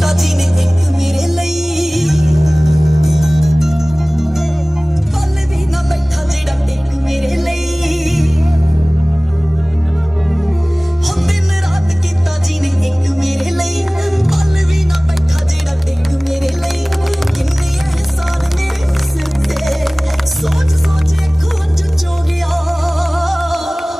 Touching it, it, it,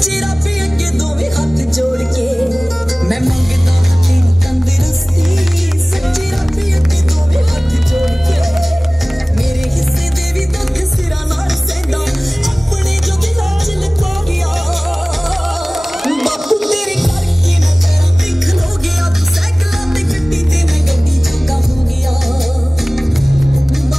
tira a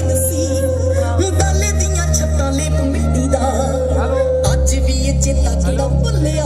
ਦਿਨ ਸੀ। ਡਾਲੇ ਦੀਆਂ ਛੱਤਾਂ ਲੇਪ ਮਿੱਟੀ ਦਾ। ਅੱਜ ਵੀ ਇਹ ਚੇਤਾ ਜਿਹੜਾ ਭੁੱਲਿਆ?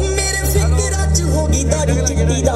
ਮੇਰੇ ਫਿਕਰਾਂ 'ਚ ਹੋ ਗਈ ਦਾੜੀ ਚਿੱਟੀ ਦਾ।